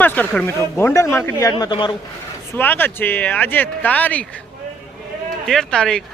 નમસ્કાર ખેડ મિત્રો, ગોંડલ માર્કેટ યાર્ડમાં તમારું સ્વાગત છે. આજે તારીખ તેર તારીખ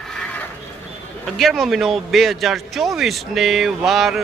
અગિયારમો મહિનો બે હજાર ચોવીસને વાર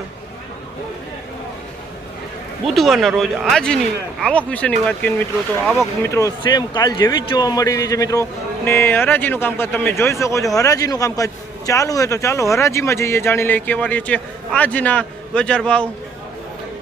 બુધવારના રોજ આજની આવક વિશેની વાત કરીએ મિત્રો, તો આવક મિત્રો સેમ કાલ જેવી જ જોવા મળી રહી છે મિત્રો. ને હરાજીનું કામકાજ તમે જોઈ શકો છો. હરાજીનું કામકાજ ચાલુ હોય તો ચાલો હરાજીમાં જઈએ, જાણી લઈએ કેવા રહીએ છીએ આજના બજાર ભાવ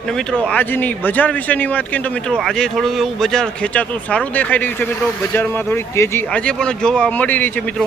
ને મિત્રો, આજની બજાર વિશેની વાત કરીએ તો મિત્રો, આજે થોડું એવું બજાર ખેંચાતું સારું દેખાઈ રહ્યું છે મિત્રો. બજારમાં થોડીક તેજી આજે પણ જોવા મળી રહી છે મિત્રો.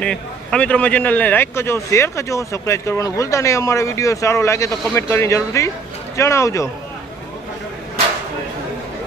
ને આ મિત્રો, અમારી ચેનલને લાઇક કરજો શેર કરજો સબસ્ક્રાઈબ કરવાનું ભૂલતા નહીં. અમારો વીડિયો સારો લાગે તો કમેન્ટ કરીને જરૂરથી જણાવજો.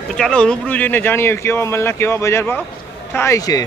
તો ચાલો, રૂબરૂ જઈને જાણીએ કેવા મલના કેવા બજાર ભાવ થાય છે.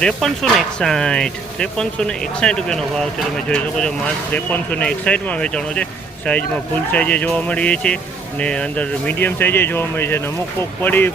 ત્રેપનસો ને એકસાઠ. ત્રેપનસો ને એકસાઠ રૂપિયાનો ભાવ છે. તમે જોઈ શકો છો, માલ ત્રેપનસો ને એકસાઠમાં વેચાણો છે. સાઇઝમાં ફૂલ સાઇઝે જોવા મળીએ છે ને અંદર મીડિયમ સાઇઝે જોવા મળે છે અને અમુક પડી,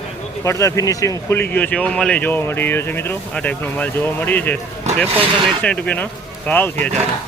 પડતા ફિનિશિંગ ખુલી ગયો છે એવો માલે જોવા મળી રહ્યો છે મિત્રો. આ ટાઈપનો માલ જોવા મળીએ છે ત્રેપનસો ને એકસાઠ રૂપિયાનો ભાવ થયા છે આના.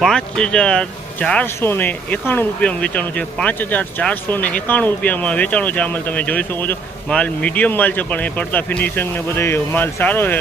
પાંચ હજાર ચારસો ને એકાણું રૂપિયામાં વેચાણું છે. પાંચ હજાર ચારસો ને એકાણું રૂપિયામાં વેચાણું છે. આ માલ તમે જોઈ શકો છો. માલ મીડિયમ માલ છે પણ એ પડતા ફિનિશિંગ ને બધો માલ સારો છે.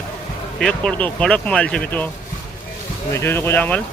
પેક પડતો કડક માલ છે મિત્રો. તમે જોઈ શકો છો આ માલ.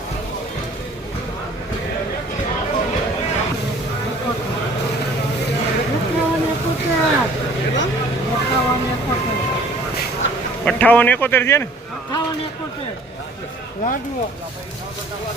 અઠ્ઠાવન એકોતેર છે ને?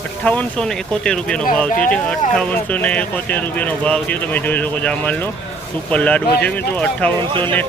અઠ્ઠાવનસો ને એકોતેર રૂપિયાનો ભાવ થયો છે. અઠ્ઠાવનસો ને એકોતેર રૂપિયાનો ભાવ થયો. તમે જોઈ શકો છો આ માલનો સુપર લાડવો છે મિત્રો. અઠ્ઠાવનસો ને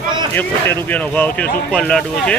એકોતેર રૂપિયાનો ભાવ છે સુપર લાડવો છે.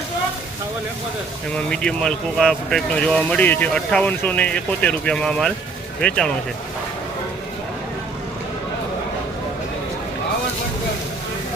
એમાં મીડિયમ માલ કોક આ ટાઈપનો જોવા મળીએ છે. અઠ્ઠાવનસો ને એકોતેર રૂપિયામાં માલ વેચાણો છે.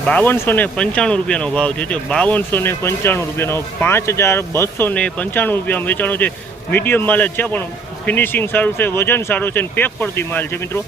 બાવનસો ને પંચાણું રૂપિયાનો ભાવ થયો છે બાવનસો ને પંચાણું રૂપિયાનો પાંચ હજાર બસો ને પંચાણું રૂપિયામાં વેચાણો છે. મીડિયમ માલ જ છે, પણ ફિનિશિંગ સારું છે, વજન સારું છે અને પેક પડતી માલ છે મિત્રો.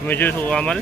તમે જોશો આ માલ.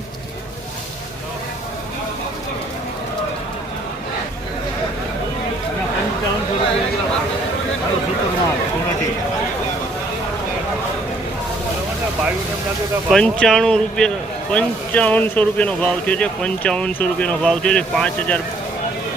પંચાણું રૂપિયા, પંચાવનસો રૂપિયાનો ભાવ થયો છે, પંચાવનસો રૂપિયાનો ભાવ થયો છે, પાંચ હજાર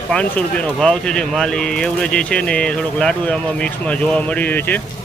પાંચસો રૂપિયાનો ભાવ થયો છે, માલ એ એવરેજ છે ને થોડોક લાડુ આમાં મિક્સમાં જોવા મળી રહ્યો છે.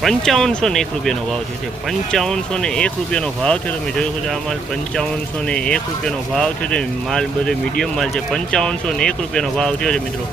પંચાવનસો ને એક રૂપિયાનો ભાવ છે છે પંચાવનસો ને એક રૂપિયાનો ભાવ છે, તમે જોઈ શકો છો આ માલ પંચાવનસો ને એક રૂપિયાનો ભાવ છે માલ બધો મીડિયમ માલ છે, પંચાવનસો ને એક રૂપિયાનો ભાવ થયો છે મિત્રો.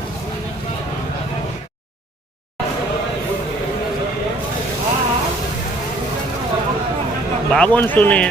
બાવનસો ને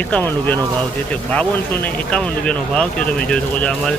એકાવન રૂપિયાનો ભાવ છે બાવનસો ને એકાવન રૂપિયાનો ભાવ છે, તમે જોઈ શકો છો આ માલ.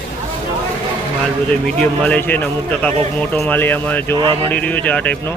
માલ બધો મીડિયમ માલે છે અને અમુક ટકા કોક મોટો માલ એ આમાં જોવા મળી રહ્યો છે આ ટાઈપનો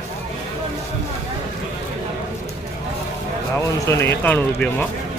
બાવનસો ને એકાણું રૂપિયામાં.